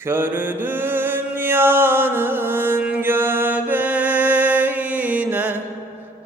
Kör dünyanın göbeğine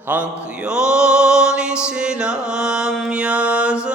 Hak yol İslam yazacağız.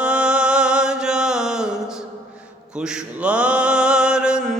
Kuşların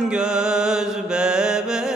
göz bebeğine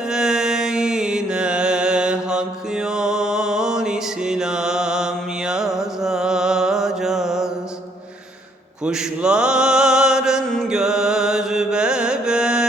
Hak yol İslam yazacağız. Kuşların göz bebeğine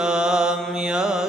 İslam yazacağız.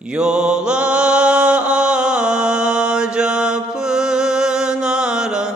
Yola ağaca pınara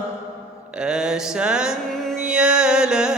Esen yele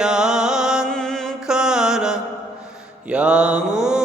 yan kara Yağmur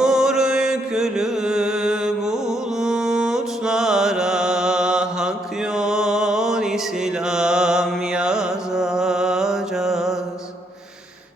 yol İslam yazacağız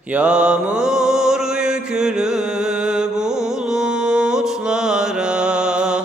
Yağmur yüklü bulutlara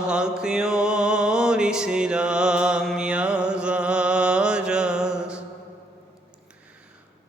Hak yol İslam yazacağız.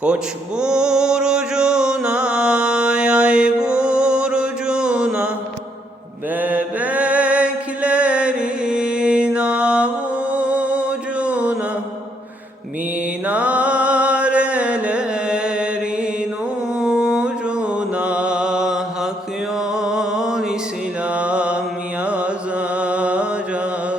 Koç burcuna,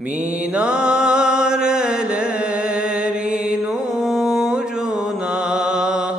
Minarelerin ucuna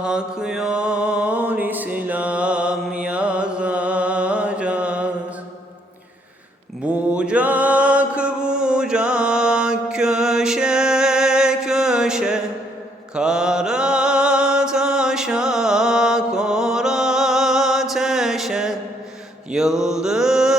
hak yol İslam yazacağız. Bucak bucak köşe köşe kara taşa kor ateşe Yıldıza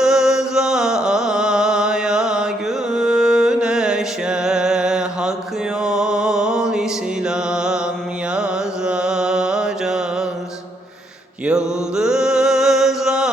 Yıldıza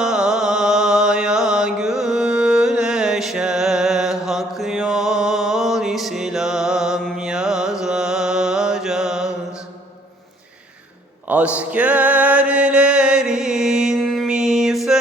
aya güneşe Hak yol İslam yazacağız. Askerlerin miğferine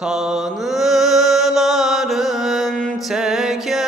Kanıların tekerine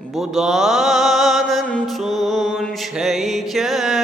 Buda'nın tunç heykeline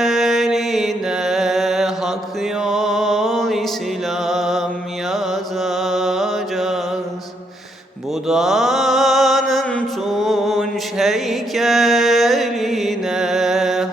Buda'nın tunç heykeline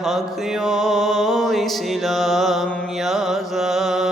Hak yol İslam yazacağız.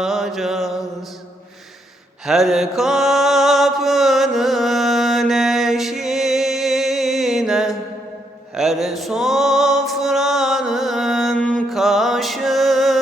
Her kapının eşiğine Her sofranın kaşına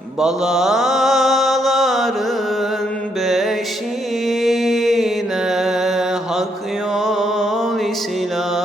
Balaların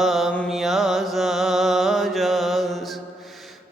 İslam yazacağız.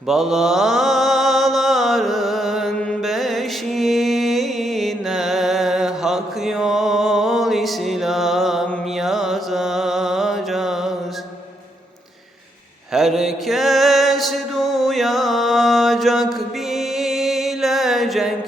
Balaların beşiğine Hak yol İslam yazacağız. Herkes duyacak bilecek.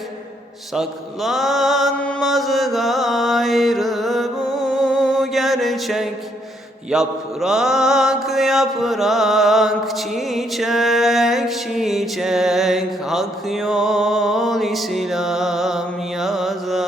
Saklanmaz gayrı bu gerçek Yaprak yaprak çiçek çiçek. Hak yol İslam yazacağız.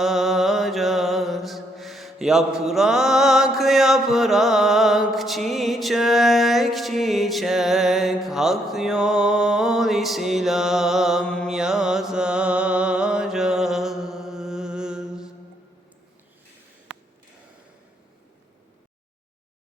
Yaprak yaprak çiçek çiçek. Hak yol İslam yazacağız